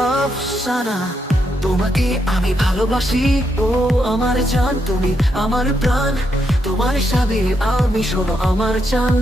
আফসানা, তোমাকে আমি ভালোবাসি। ও আমার জান, তুমি আমার প্রাণ। তোমার সাথে আমি শোনো আমার চান।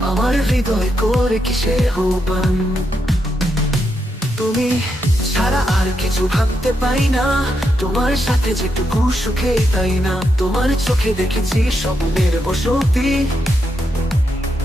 আমার হৃদয় করে কিসে হবান তুমি ছাড়া আর কিছু ভাবতে পাই না। তোমার সাথে যেটুকু সুখে, তাই না? তোমার চোখে দেখেছি স্বপ্নের বসতি।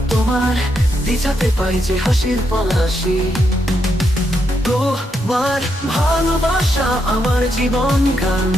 তোমার দিশাতে পাই যে হাসির পলাশি। তোমার ভালোবাসা আমার জীবন গান।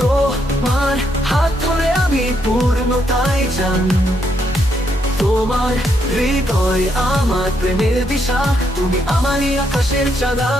তোমার হাত ধরে আমি পূর্ণতায় যান তোমার হৃদয় আমার প্রেমের দিশা, তুমি আমারই আকাশের চাঁদা।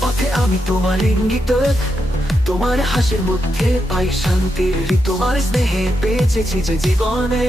পথে আমি তোমার ইঙ্গিত, তোমার হাসির মধ্যে পাই শান্তির তোমার স্নেহে বেঁচেছি যে জীবনে।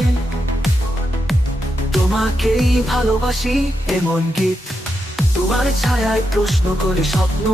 তোমাকেই ভালোবাসি এমন গীত। তোমার ছায়ায় প্রশ্ন করে স্বপ্ন,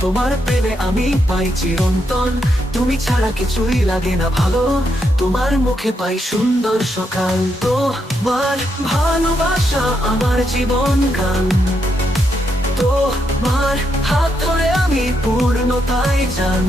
তোমার প্রেমে আমি পাই চিরন্তন। তুমি ছাড়া কিছুই লাগে না ভালো, তোমার মুখে পাই সুন্দর সকাল। তোমার ভালোবাসা আমার জীবন গান পূর্ণতায় যান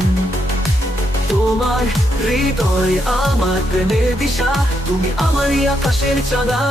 তোমার হৃদয় আমার প্রেমের দিশা, তুমি আমারই আকাশের চাঁদা।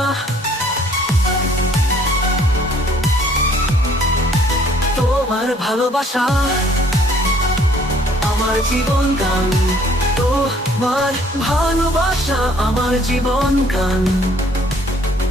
তোমার ভালোবাসা আমার জীবন গান। তোমার ভালোবাসা আমার জীবন গান।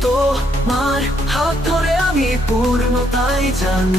তোমার হাত ধরে আমি পূর্ণতায় যান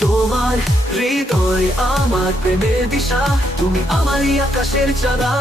তোমার হৃদয় আমার প্রেমের দিশা তুমি আমারই আকাশের চাঁদা।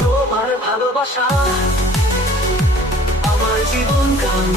তোমার ভালোবাসা আমার জীবন গান।